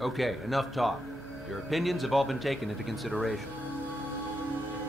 Okay, enough talk. Your opinions have all been taken into consideration.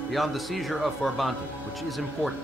Beyond the seizure of Farbanti, which is important,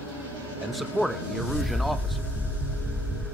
and supporting the Erusean officer.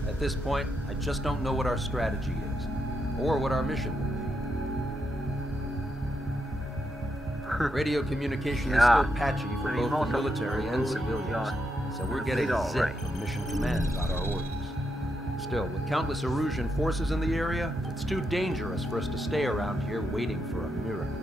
At this point, I just don't know what our strategy is, or what our mission will be. Radio communication Yeah. is still patchy for I mean, both the military and civilians, so we're getting zip right. from Mission Command about our orders. Still, with countless Erusean forces in the area, it's too dangerous for us to stay around here waiting for a miracle.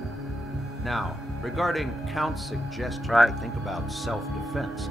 Now, regarding Count's suggestion Right. to think about self-defense.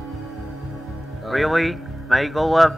uh, Really? Maglev?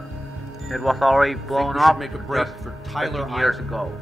It was already blown we should up make a break for Tyler 15 years Island. ago.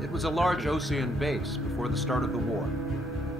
It was a large Osean base before the start of the war.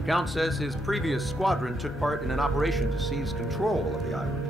Count says his previous squadron took part in an operation to seize control of the island.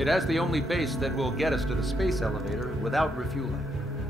It has the only base that will get us to the space elevator without refueling.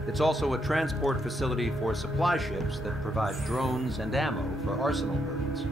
It's also a transport facility for supply ships that provide drones and ammo for arsenal birds.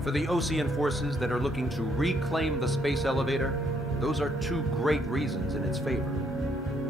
For the Osean forces that are looking to reclaim the space elevator, those are two great reasons in its favor.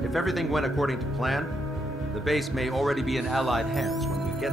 If everything went according to plan, the base may already be in Allied hands when we get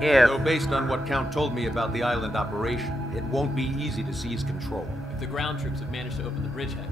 there. If Though based on what Count told me about the island operation, it won't be easy to seize control. If the ground troops have managed to open the bridgehead,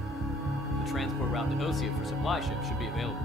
the transport route to Osea for supply ships should be available.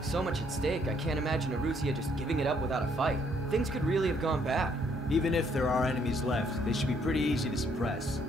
So much at stake, I can't imagine Erusea just giving it up without a fight. Things could really have gone bad. Even if there are enemies left, they should be pretty easy to suppress.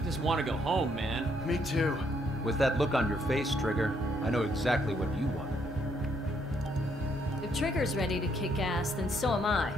I just want to go home, man. Me too. With that look on your face, Trigger, I know exactly what you want. If Trigger's ready to kick ass, then so am I.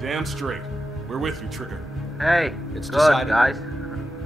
Damn straight. We're with you, Trigger. hey, It's good decided. guys.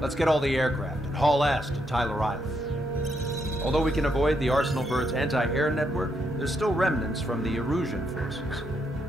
Let's get all the aircraft and haul ass to Tyler Island. Although we can avoid the Arsenal Bird's anti-air network, there's still remnants from the Erusean forces.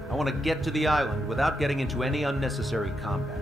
I want to get to the island without getting into any unnecessary combat.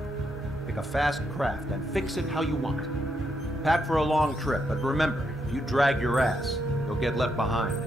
Pick a fast craft and fix it how you want. Pack for a long trip, but remember, if you drag your ass, you'll get left behind.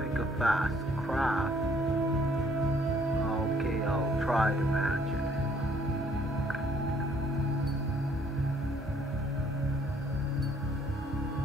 Take a fast craft. Try to manage it.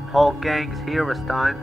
Whole gang's here this time.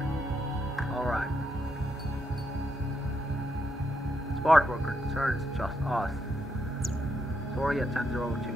Alright. We're concerned, it's just us. Sorry at 1002.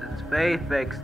Since they fixed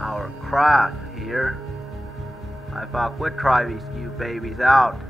our craft here, I thought we'd try these new babies out.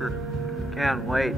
Can't wait.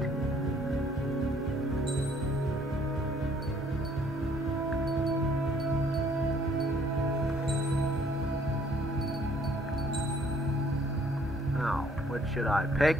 Should I pick?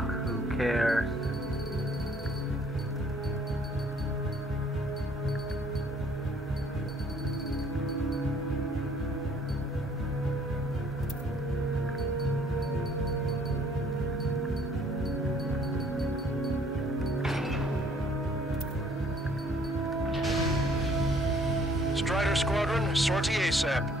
Strider Squadron, sortie ASAP.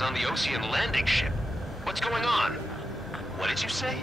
was on the Osean landing ship. What's going on? What did you say?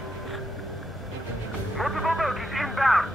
Multiple bogies inbound.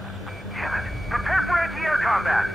Damn it. Prepare for anti-air combat.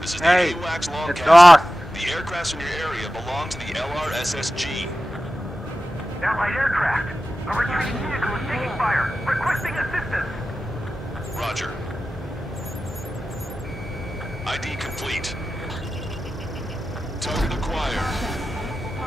This is hey, the AWACS Longcast. The aircraft in your area belong to the LRSSG. Allied aircraft. A retreating vehicle is taking fire. Requesting assistance. Roger.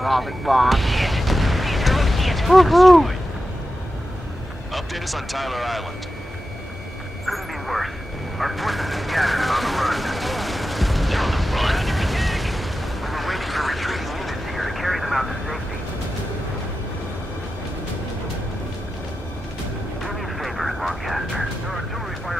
atomic bomb. Woohoo! Update us on Tyler Island. Couldn't be worse. Our forces are scattered on the run. They're on the run? We were waiting for retreating units here to carry them out to safety. Do me a favor, Long Caster.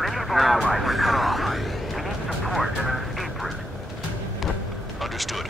Many of our allies are cut off. We need support and an escape route. Understood.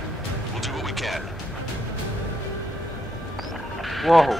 We'll do what we can. Whoa.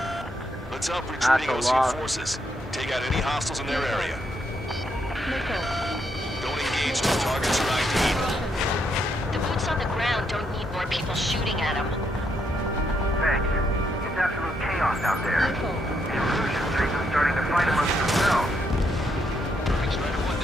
Let's help retrieve Osean forces. Take out any hostiles in their area. Nico. Don't engage till targets are ID. The boots on the ground don't need more people shooting at them. Thanks. It's absolute chaos out there. The illusion streak starting to fight amongst themselves.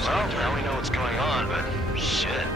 Well, now we know what's going on, but shit.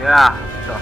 Yeah. So.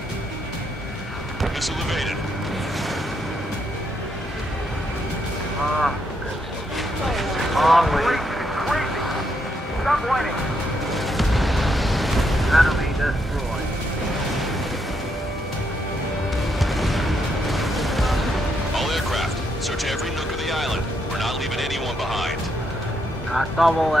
bubble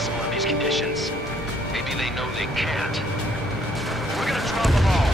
possible in these conditions. Maybe they know they can't. We're gonna drop them all.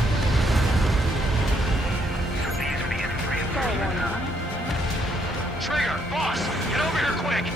Trigger, boss, get over here quick!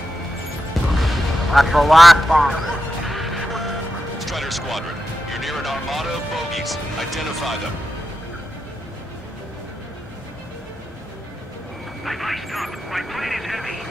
That's a lot, bomb. Strider Squadron, you're near an armada of bogies. Identify them. My vice up. My plane is heavy.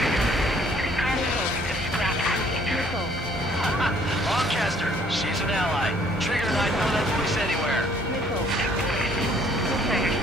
Long Caster. She's an ally. Trigger and I know that voice anywhere. Missile.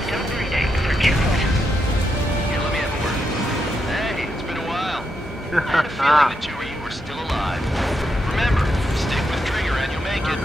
Still breathing. Forgive Here, let me have a word. Hey, it's been a while. I had a feeling the two of you were still alive. Remember, stick with Trigger and you'll make it.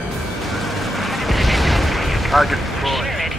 I Target destroyed.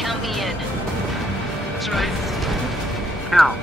Count me in. That's right. Count.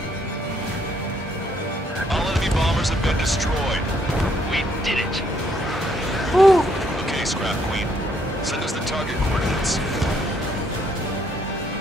All enemy bombers have been destroyed. We did it. Okay, Scrap Queen. Send us the target coordinates.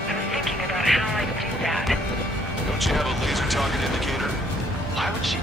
I was thinking about how I'd do that. Don't you have a laser target indicator? Why would she?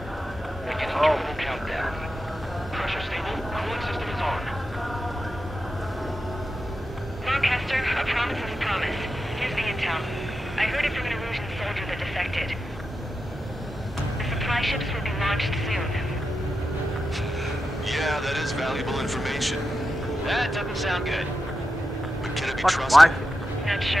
Not sure.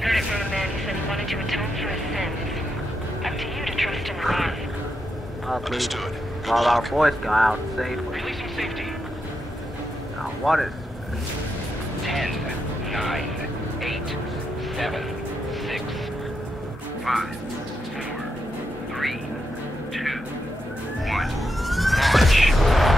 Heard it from a man who said he wanted to atone for his sins. Up to you to trust him or not. I'll Understood. Good while our luck. boys got out safely. Releasing safety. Now, what is... 10, 9, 8, 7, 6, 5, 4, 3, 2, 1. Launch.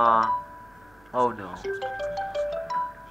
Uh... Oh no.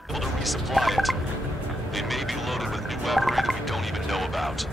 Able to resupply it. They may be loaded with new weaponry that we don't even know about.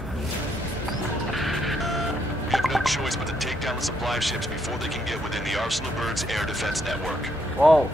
We have no choice but to take down the supply ships before they can get within the Arsenal Bird's air defense network. Whoa.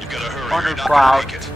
You've got to hurry, Thunder you're not cloud. gonna make it.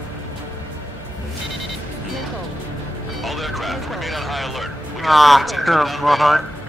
All aircraft, remain on high alert. We got Ah, come on.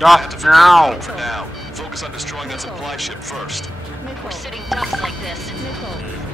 You have to now. about it For now. Focus on destroying that supply ship first. We're sitting ducks like this.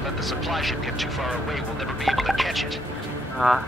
Let the supply ship get too far away, we'll never be able to catch it. Uh...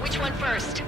Which one first?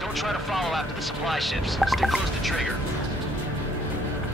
Don't try to follow after the supply ships. Stick close to trigger.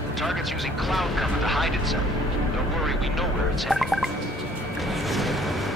The target's using cloud cover to hide itself. Don't worry, we know where it's heading.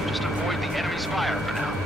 Just avoid the enemy's fire for now.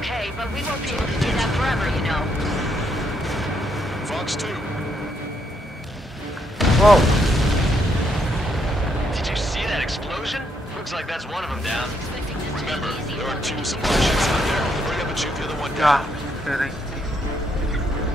Okay, but we won't be able to do that forever, you know. Fox 2. Whoa. Looks like that's one of them down. Expecting this to be Remember, there are two supply ships out there. Hurry up and shoot the other one Yeah. down. Ah, kidding.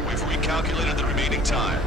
We've recalculated the remaining time.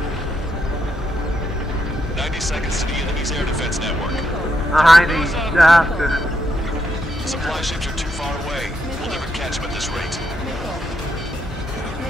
90 seconds to the enemy's air defense network. Behind these. Yeah, kidding. The supply ships are too far away. We'll never catch them at this rate.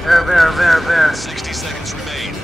There, there, there, there. 60 seconds remain.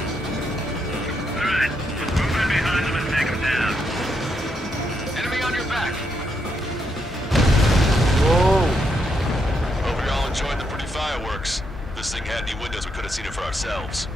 This thing had any windows, we could have seen it for ourselves.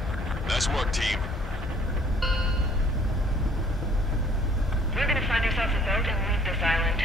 Nice work, team. We're gonna find ourselves a boat and leave this island.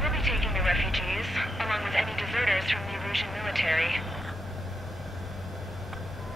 We'll be taking the refugees, along with any deserters from the Erusean military.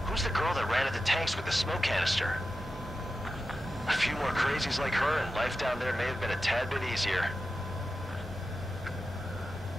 Who's the girl that ran at the tanks with the smoke canister? A few more crazies like her, and life down there may have been a tad bit easier.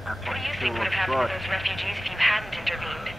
What what do you think would have happened good. to those refugees if you hadn't intervened?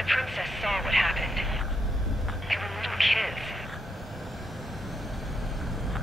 The princess saw what happened. They were little kids.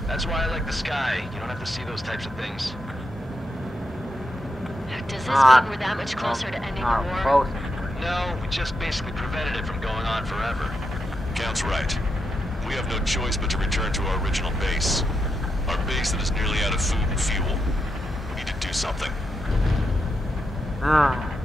That's why I like the sky. You don't have to see those types of things. Does this mean we're that much closer to ending not the war? close. No, we just basically prevented it from going on forever. Count's right. We have no choice but to return to our original base. Our base that is nearly out of food and fuel. We need to do something. Ah.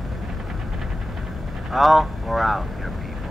Well, we're out here, people.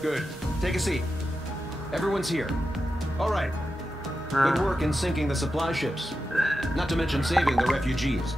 Good. Take a seat. Everyone's here. All right. Good Ah. work in sinking the supply ships. Not to mention saving the refugees.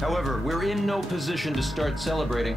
However, we're in no position to start celebrating.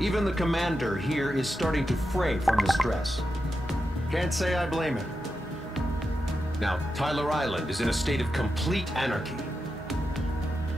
Even the commander here is starting to fray from the stress. Can't say I blame him. Now, Tyler Island is in a state of complete anarchy.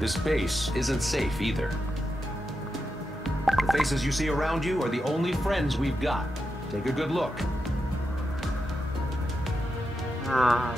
This base isn't safe either. The faces you see around you are the only friends we've got. Take a good look. Ah.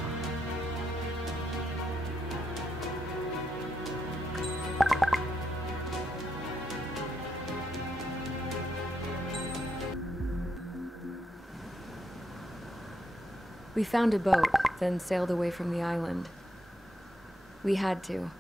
We found a boat, then sailed away from the island. We had to.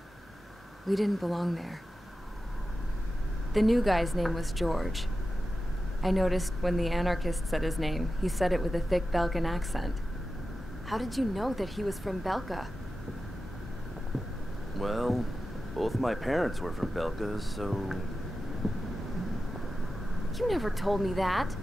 We didn't belong there. The new guy's name was George. I noticed when the anarchist said his name, he said it with a thick Belkan accent. How did you know that he was from Belka? Well, both my parents were from Belka, so. You never told me that.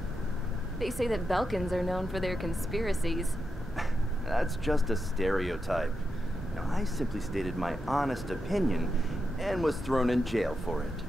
They say that Belkans are known for their conspiracies. That's just a stereotype. Now, I simply stated my honest opinion and was thrown in jail for it.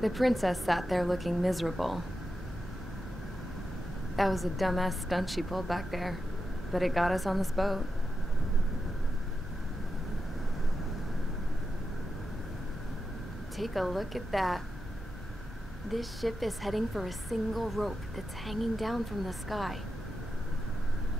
The princess sat there looking miserable. That was a dumbass stunt she pulled back there, but it got us on this boat. Take a look at that. This ship is heading for a single rope that's hanging down from the sky.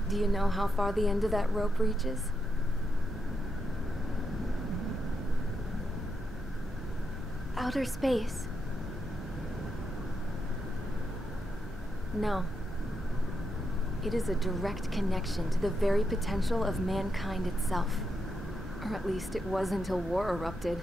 Do you know how far the end of that rope reaches? Outer space. No. It is a direct connection to the very potential of mankind itself. Or at least it was until war erupted.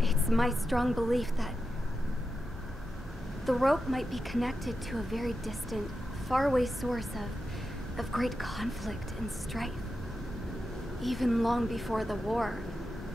It's my strong belief that the rope might be connected to a very distant, faraway source of, of great conflict and strife. Even long before the war,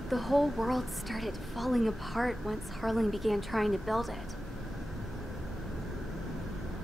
the whole world started falling apart once Harling began trying to build it.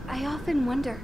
I often wonder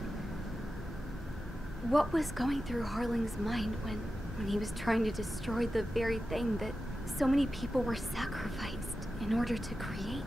what was going through Harling's mind when, when he was trying to destroy the very thing that so many people were sacrificed in order to create.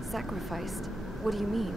Sacrificed? What do you mean?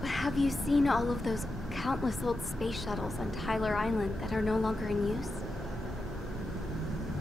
But have you seen all of those countless old space shuttles on Tyler Island that are no longer in use?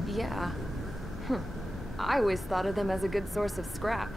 Yeah. Hm. I always thought of them as a good source of scrap.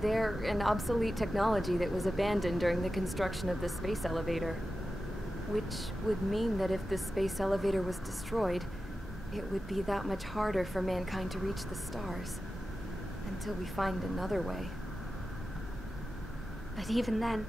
They're an obsolete technology that was abandoned during the construction of the space elevator. Which would mean that if the space elevator was destroyed, it would be that much harder for mankind to reach the stars. Until we find another way. But even then,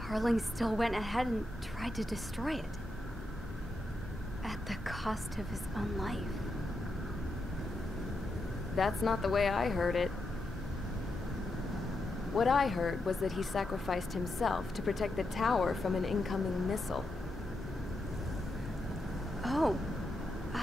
Harling still went ahead and tried to destroy it. At the cost of his own life. That's not the way I heard it. What I heard was that he sacrificed himself to protect the tower from an incoming missile. Oh,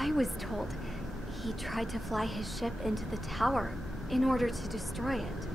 I was told he tried to fly his ship into the tower in order to destroy it.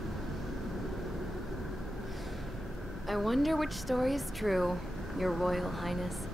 I wonder which story is true, Your Royal Highness.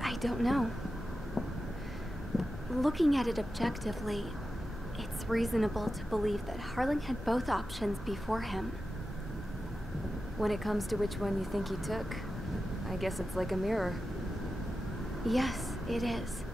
I don't know. Looking at it objectively, it's reasonable to believe that Harling had both options before him. When it comes to which one you think he took, I guess it's like a mirror. Yes, it is.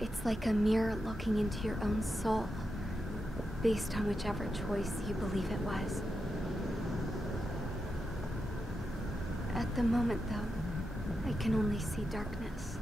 It's like a mirror looking into your own soul, based on whichever choice you believe it was. At the moment, though, I can only see darkness.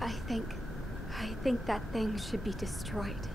I think. I think that thing should be destroyed.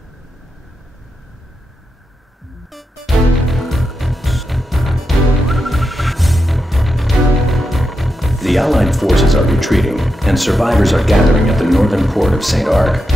The Allied forces are retreating, and survivors are gathering at the northern port of St. Ark.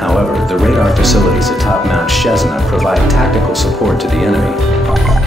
However, the radar facilities atop Mount Shezna provide tactical support to the enemy.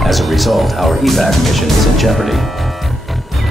As a result, our evac mission is in jeopardy.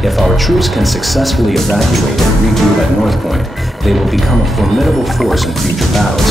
If our troops can successfully evacuate and regroup at North Point, they will become a formidable force in future battles.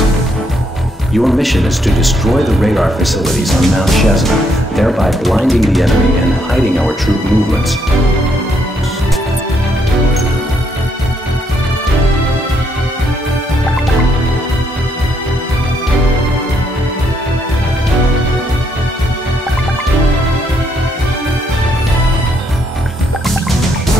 Your mission is to destroy the radar facilities on Mount Shezna, thereby blinding the enemy and hiding our troop movements.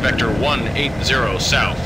Vector 180 south.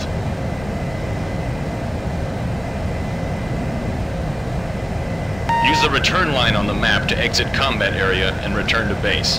Use the return line on the map to exit combat area and return to base.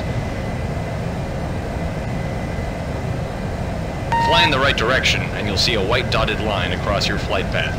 Fly in the right direction, and you'll see a white dotted line across your flight path.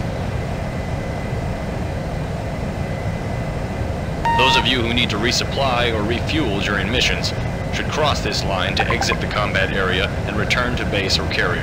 Those of you who need to resupply or refuel during missions should cross this line to exit the combat area and return to base or carrier.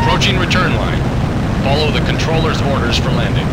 Approaching return line. Follow the controller's orders for landing.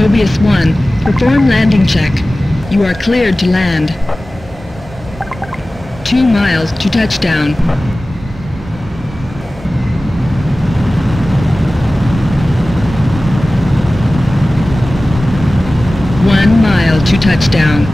Mobius 1, perform landing check. You are cleared to land. Two miles to touchdown. One mile to touchdown.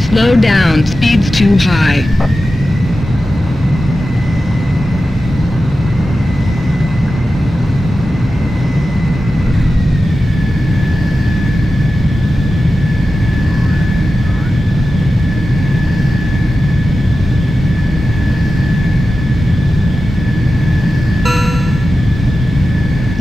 Slow down, speed's too high.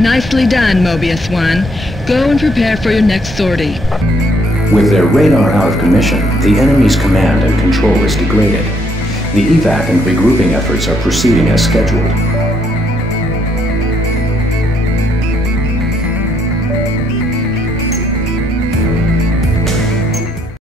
Nicely done, Mobius 1. Go and prepare for your next sortie. With their radar out of commission, the enemy's command and control is degraded. The evac and regrouping efforts are proceeding as scheduled.